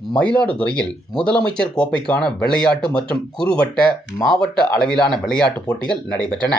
மயிலாடுதுறையில் முதலமைச்சர் கோப்பைக்கான விளையாட்டு மற்றும் குறுவட்ட மாவட்ட அளவிலான விளையாட்டுப் போட்டிகள் நடைபெற்றன.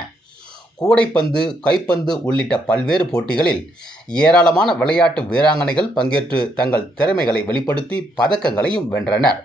கூடைப்பந்து கைப்பந்து உள்ளிட்ட பல்வேறு போட்டிகளில் ஏராளமான விளையாட்டு வீராங்கனைகள் பங்கேற்று தங்கள் திறமைகளை வெளிப்படுத்தி பதக்கங்களையும் வென்றனர்.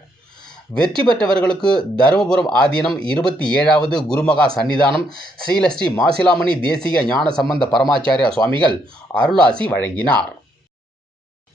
வெற்றி பெற்றவர்களுக்கு தருமபுரம் ஆதீனம் இருபத்தி ஏழாவது குருமகா சன்னிதானம் ஸ்ரீலஸ்ரீ மாசிலாமணி தேசிய ஞான சம்பந்த பரமாச்சாரியா சுவாமிகள் அருளாசி வழங்கினார்.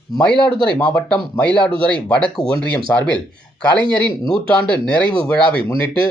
மயிலாடுதுறை மாவட்டம் மயிலாடுதுறை வடக்கு ஒன்றியம் சார்பில் கலைஞரின் நூற்றாண்டு நிறைவு விழாவை முன்னிட்டு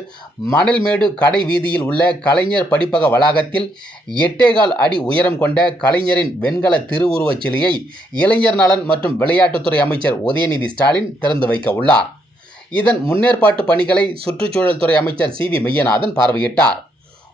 மணல்மேடு கடை வீதியில் உள்ள கலைஞர் படிப்பக வளாகத்தில் எட்டேகால் அடி உயரம் கொண்ட கலைஞரின் வெண்கல திருவுருவச் சிலையை இளைஞர் நலன் மற்றும் விளையாட்டுத்துறை அமைச்சர் உதயநிதி ஸ்டாலின் திறந்து வைக்க உள்ளார். இதன் முன்னேற்பாட்டு பணிகளை சுற்றுச்சூழல் துறை அமைச்சர் சி வி மெய்யநாதன் பார்வையிட்டார்.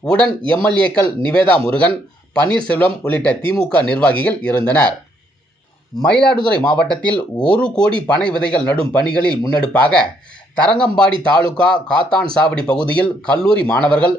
உடன் எம்எல்ஏக்கள் நிவேதா முருகன் பன்னீர்செல்வம் உள்ளிட்ட திமுக நிர்வாகிகள் இருந்தனர். மயிலாடுதுறை மாவட்டத்தில் ஒரு கோடி பனை விதைகள் நடும் பணிகளில் முன்னெடுப்பாக தரங்கம்பாடி தாலுகா காத்தான் சாவடி பகுதியில் கல்லூரி மாணவர்கள்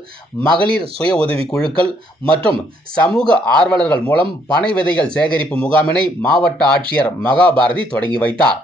மகளிர் சுய உதவி குழுக்கள் மற்றும் சமூக ஆர்வலர்கள் மூலம் பனை விதைகள் சேகரிப்பு முகாமினை மாவட்ட ஆட்சியர் மகாபாரதி தொடங்கி வைத்தார்.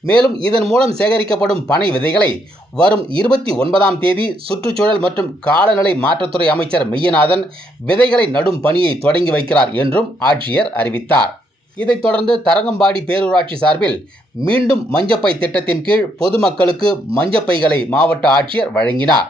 மேலும் இதன் மூலம் சேகரிக்கப்படும் பனை விதைகளை வரும் இருபத்தி ஒன்பதாம் தேதி சுற்றுச்சூழல் மற்றும் காலநிலை மாற்றத்துறை அமைச்சர் மெய்யநாதன் விதைகளை நடும் பணியை தொடங்கி வைக்கிறார் என்றும் ஆட்சியர் அறிவித்தார். இதைத் தொடர்ந்து தரங்கம்பாடி பேரூராட்சி சார்பில் மீண்டும் மஞ்சப்பை திட்டத்தின் கீழ் பொதுமக்களுக்கு மஞ்சப்பைகளை மாவட்ட ஆட்சியர் வழங்கினார்.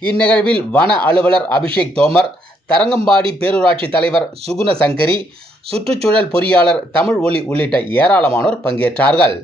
இந்நிகழ்வில் வன அலுவலர் அபிஷேக் தோமர் தரங்கம்பாடி பேரூராட்சி தலைவர் சுகுண சங்கரி சுற்றுச்சூழல் பொறியாளர் தமிழ் ஒளி உள்ளிட்ட ஏராளமானோர் பங்கேற்றார்கள்.